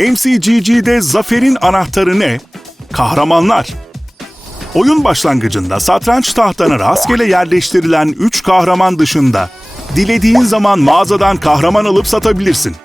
MCGG'de zaferin anahtarı ne? Kahramanlar. Oyun başlangıcında satranç tahtına rastgele yerleştirilen 3 kahraman dışında dilediğin zaman mağazadan kahraman alıp satabilirsin.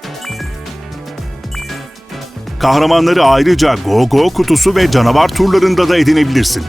Kahramanları ayrıca Go-Go kutusu ve canavar turlarında da edinebilirsin.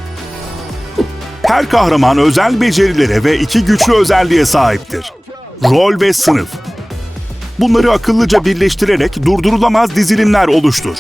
Her kahraman özel becerilere ve iki güçlü özelliğe sahiptir. Rol ve sınıf. Bunları akıllıca birleştirerek durdurulamaz dizilimler oluştur.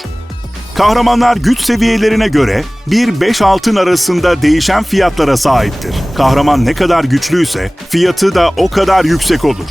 Kahramanlar güç seviyelerine göre 1-5 altın arasında değişen fiyatlara sahiptir. Kahraman ne kadar güçlüyse fiyatı da o kadar yüksek olur.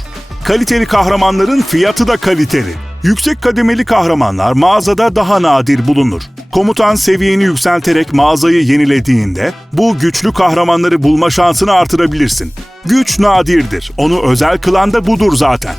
Kaliteli kahramanların fiyatı da kaliteli. Yüksek kademeli kahramanlar mağazada daha nadir bulunur. Komutan seviyeni yükselterek mağazayı yenilediğinde bu güçlü kahramanları bulma şansını artırabilirsin. Güç nadirdir. Onu özel kılan da budur zaten.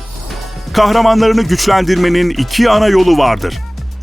Kahramanlarını güçlendirmenin iki ana yolu vardır.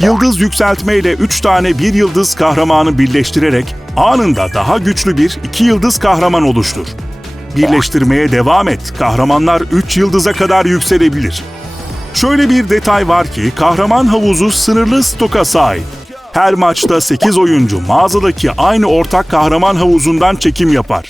Yıldız yükseltme ile 3 tane bir yıldız kahramanı birleştirerek anında daha güçlü bir iki yıldız kahraman oluştur. Birleştirmeye devam et. Kahramanlar 3 yıldıza kadar yükselebilir. Şöyle bir detay var ki kahraman havuzu sınırlı stoka sahip. Her maçta 8 oyuncu mağazadaki aynı ortak kahraman havuzundan çekim yapar.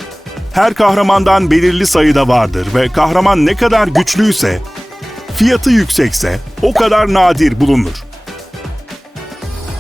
Her kahramandan belirli sayıda vardır ve kahraman ne kadar güçlüyse, fiyatı yüksekse o kadar nadir bulunur.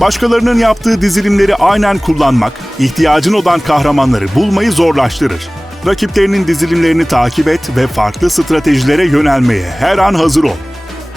Başkalarının yaptığı dizilimleri aynen kullanmak, ihtiyacın olan kahramanları bulmayı zorlaştırır. Rakiplerinin dizilimlerini takip et ve farklı stratejilere yönelmeye her an hazır ol.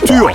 Tüyo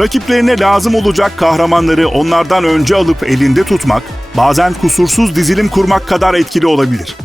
Rakiplerine lazım olacak kahramanları onlardan önce alıp elinde tutmak, bazen kusursuz dizilim kurmak kadar etkili olabilir.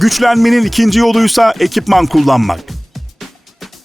Güçlenmenin ikinci yoluysa ekipman kullanmak.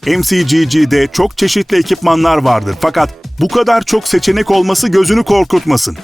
MCGG'de çok çeşitli ekipmanlar vardır fakat bu kadar çok seçenek olması gözünü korkutmasın.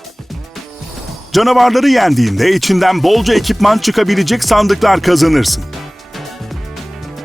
Canavarları yendiğinde içinden bolca ekipman çıkabilecek sandıklar kazanırsın.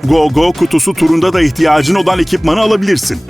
Go-Go kutusu turunda da ihtiyacın olan ekipmanı alabilirsin.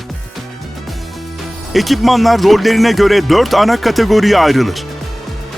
Ekipmanlar rollerine göre 4 ana kategoriye ayrılır.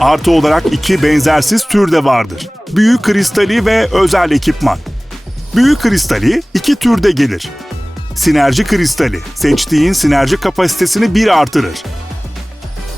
Artı olarak iki benzersiz tür de vardır. Büyük kristali ve özel ekipman. Büyük kristali iki türde gelir. Sinerji kristali, seçtiğin sinerji kapasitesini bir artırır.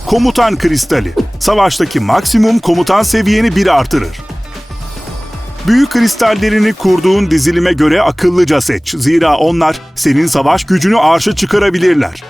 Komutan kristali, savaştaki maksimum komutan seviyeni bir artırır. Büyük kristallerini kurduğun dizilime göre akıllıca seç. Zira onlar senin savaş gücünü arşa çıkarabilirler.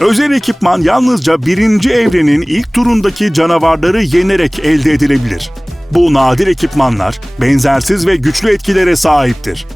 Özel ekipman yalnızca birinci evrenin ilk turundaki canavarları yenerek elde edilebilir. Bu nadir ekipmanlar benzersiz ve güçlü etkilere sahiptir.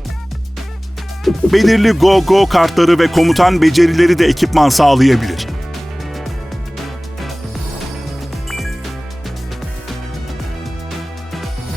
Belirli go-go kartları ve komutan becerileri de ekipman sağlayabilir.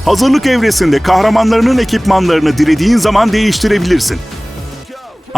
Hazırlık evresinde kahramanlarının ekipmanlarını dilediğin zaman değiştirebilirsin.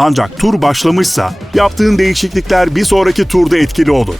Ancak tur başlamışsa yaptığın değişiklikler bir sonraki turda etkili olur.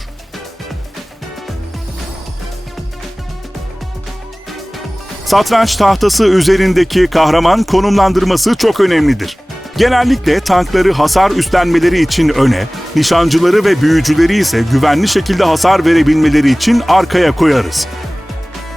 Satranç tahtası üzerindeki kahraman konumlandırması çok önemlidir. Genellikle tankları hasar üstlenmeleri için öne, nişancıları ve büyücüleri ise güvenli şekilde hasar verebilmeleri için arkaya koyarız.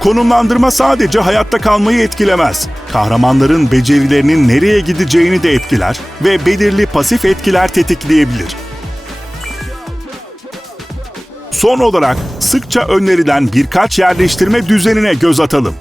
Konumlandırma sadece hayatta kalmayı etkilemez. Kahramanların becerilerinin nereye gideceğini de etkiler ve belirli pasif etkiler tetikleyebilir. Son olarak sıkça önerilen birkaç yerleştirme düzenine göz atalım.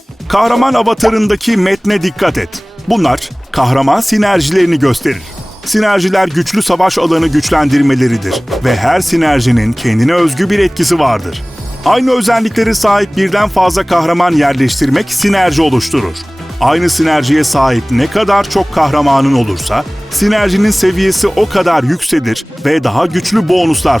Kahraman avatarındaki metne dikkat et. Bunlar kahraman sinerjilerini gösterir. Sinerjiler güçlü savaş alanı güçlendirmeleridir ve her sinerjinin kendine özgü bir etkisi vardır. Aynı özellikleri sahip birden fazla kahraman yerleştirmek sinerji oluşturur. Aynı sinerjiye sahip ne kadar çok kahramanın olursa, sinerjinin seviyesi o kadar yükselir ve daha güçlü bonuslar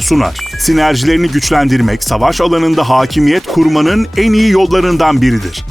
sunar. Sinerjilerini güçlendirmek, savaş alanında hakimiyet kurmanın en iyi yollarından biridir.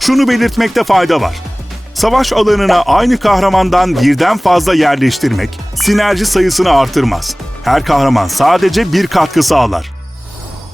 Şunu belirtmekte fayda var. Savaş alanına aynı kahramandan birden fazla yerleştirmek sinerji sayısını artırmaz. Her kahraman sadece bir katkı sağlar.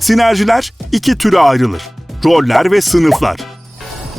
Sinerjiler iki türe ayrılır. Roller ve sınıflar.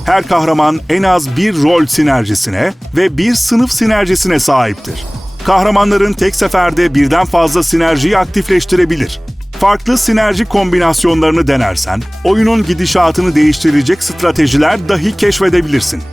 Her kahraman en az bir rol sinerjisine ve bir sınıf sinerjisine sahiptir. Kahramanların tek seferde birden fazla sinerjiyi aktifleştirebilir. Farklı sinerji kombinasyonlarını denersen, oyunun gidişatını değiştirecek stratejiler dahi keşfedebilirsin.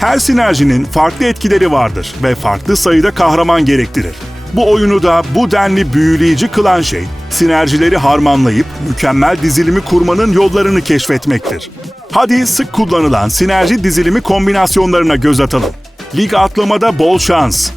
Her sinerjinin farklı etkileri vardır ve farklı sayıda kahraman gerektirir. Bu oyunu da bu denli büyüleyici kılan şey, sinerjileri harmanlayıp mükemmel dizilimi kurmanın yollarını keşfetmektir. Hadi sık kullanılan sinerji dizilimi kombinasyonlarına göz atalım. Lig atlamada bol şans.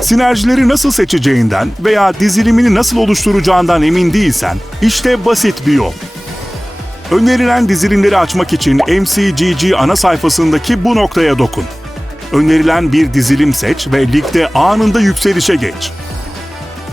Sinerjileri nasıl seçeceğinden veya dizilimini nasıl oluşturacağından emin değilsen, işte basit bir yol. Önerilen dizilimleri açmak için MCGG ana sayfasındaki bu noktaya dokun. Önerilen bir dizilim seç ve ligde anında yükselişe geç.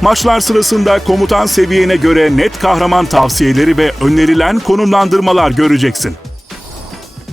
Maçlar sırasında komutan seviyene göre net kahraman tavsiyeleri ve önerilen konumlandırmalar göreceksin.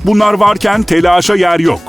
Bunlar varken telaşa yer yok.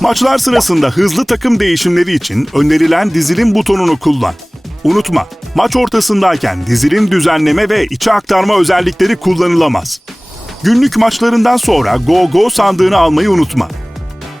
Maçlar sırasında hızlı takım değişimleri için önerilen dizilim butonunu kullan. Unutma, maç ortasındayken dizilim düzenleme ve içe aktarma özellikleri kullanılamaz. Günlük maçlarından sonra Go Go sandığını almayı unutma.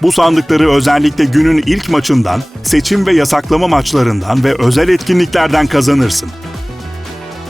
Bu sandıkları özellikle günün ilk maçından, seçim ve yasaklama maçlarından ve özel etkinliklerden kazanırsın.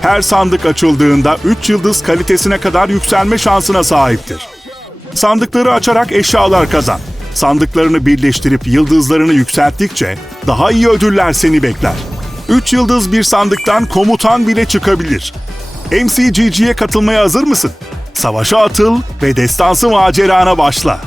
Her sandık açıldığında 3 yıldız kalitesine kadar yükselme şansına sahiptir. Sandıkları açarak eşyalar kazan. Sandıklarını birleştirip yıldızlarını yükselttikçe daha iyi ödüller seni bekler. 3 yıldız bir sandıktan komutan bile çıkabilir. MCGG'ye katılmaya hazır mısın? Savaşa atıl ve destansı macerana başla.